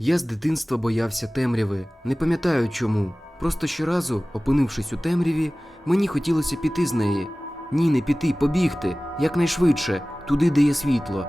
Я з дитинства боявся темряви, не пам'ятаю чому. Просто щоразу, опинившись у темряві, мені хотілося піти з неї. Ні, не піти, побігти, якнайшвидше, туди, де є світло.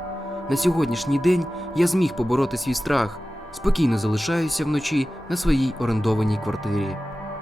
На сьогоднішній день я зміг побороти свій страх, спокійно залишаюся вночі на своїй орендованій квартирі.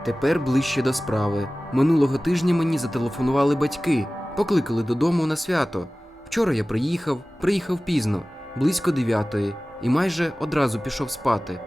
Тепер ближче до справи. Минулого тижня мені зателефонували батьки, покликали додому на свято. Вчора я приїхав, приїхав пізно, близько дев'ятої, і майже одразу пішов спати.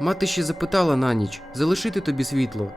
Мати ще запитала на ніч залишити тобі світло.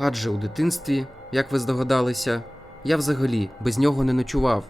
Адже у дитинстві, як ви здогадалися, я взагалі без нього не ночував.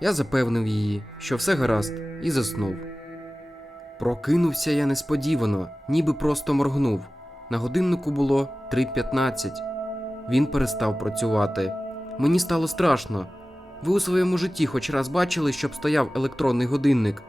Я запевнив її, що все гаразд, і заснув. Прокинувся я несподівано, ніби просто моргнув. На годиннику було 3.15. Він перестав працювати. Мені стало страшно. Ви у своєму житті хоч раз бачили, щоб стояв електронний годинник.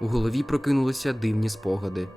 У голові прокинулися дивні спогади.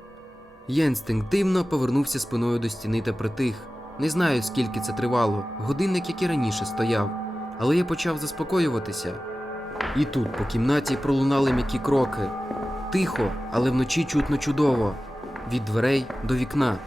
Я інстинктивно повернувся спиною до стіни та притих. Не знаю, скільки це тривало, годинник, як і раніше стояв, але я почав заспокоюватися. І тут по кімнаті пролунали м'які кроки. Тихо, але вночі чутно чудово. Від дверей до вікна.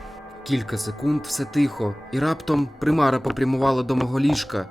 Кілька секунд все тихо, і раптом примара попрямувала до мого ліжка.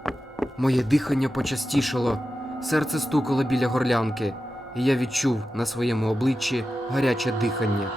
Моє дихання почастішало, серце стукало біля горлянки, і я відчув на своєму обличчі гаряче дихання.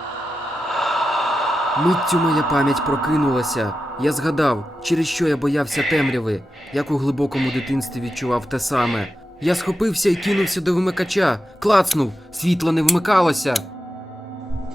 Миттю моя пам'ять прокинулася. Я згадав, через що я боявся темряви, як у глибокому дитинстві відчував те саме. Я схопився і кинувся до вимикача, клацнув, світло не вмикалося.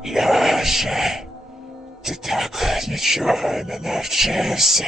Льоша, ти так нічого не навчився.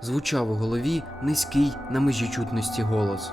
Звучав у голові низький на межі чутності голос.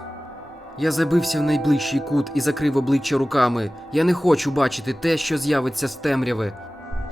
Я забився в найближчий кут і закрив обличчя руками. Я не хочу бачити те, що з'явиться з темряви.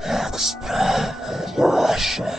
Як справи, Льоша?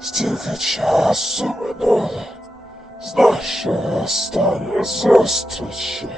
Стільки часу минуло з нашої останньої зустрічі.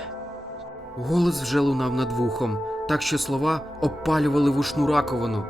Голос вже лунав над вухом, так що слова обпалювали вушну раковину.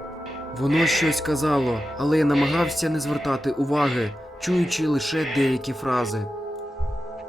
Воно щось казало, але я намагався не звертати уваги, чуючи лише деякі фрази.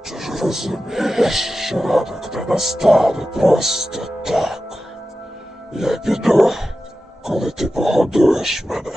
Ти ж розумієш, що ранок не настане просто так. Я піду, коли ти погодуєш мене.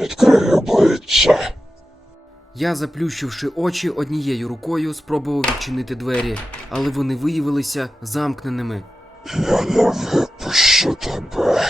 Відкрий обличчя. Я, заплющивши очі однією рукою, спробував відчинити двері, але вони виявилися замкненими. Я не випущу тебе.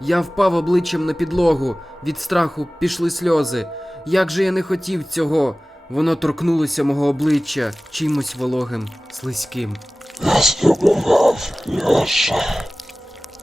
Я впав обличчям на підлогу. Від страху пішли сльози. Як же я не хотів цього. Воно торкнулося мого обличчя чимось вологим, слизьким. Я здобував, Льоша.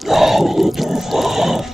Я голодував.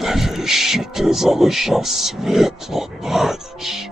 Навіщо ти залишав світло на ніч?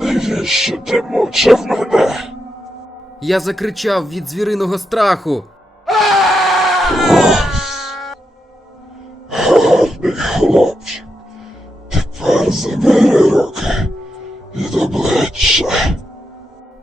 Навіщо ти мучив мене? Я закричав від звіриного страху. Обличчя.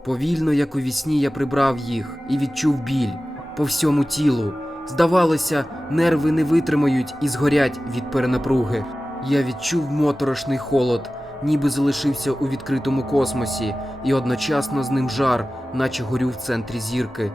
Повільно, як у вісні, я прибрав їх і відчув біль по всьому тілу. Здавалося, нерви не витримають і згорять від перенапруги. Я відчув моторошний холод, ніби залишився у відкритому космосі, і одночасно з ним жар, наче горю в центрі зірки.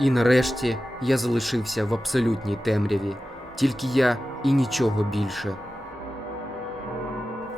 І нарешті я залишився в абсолютній темряві, тільки я і нічого більше.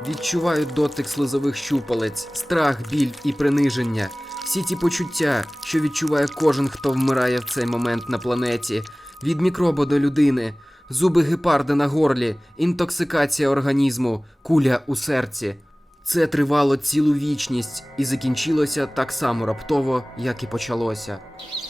Відчуваю дотик слизових щупалець, страх, біль і приниження. Всі ті почуття, що відчуває кожен, хто вмирає в цей момент на планеті, від мікроба до людини, зуби гепарда на горлі, інтоксикація організму, куля у серці. Це тривало цілу вічність і закінчилося так само раптово, як і почалося.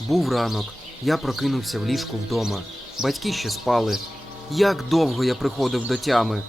Був ранок, я прокинувся в ліжку вдома. Батьки ще спали. Як довго я приходив до тями?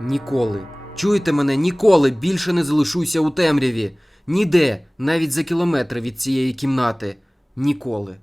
Ніколи. Чуєте мене, ніколи більше не залишуся у темряві. Ніде, навіть за кілометри від цієї кімнати. Ніколи.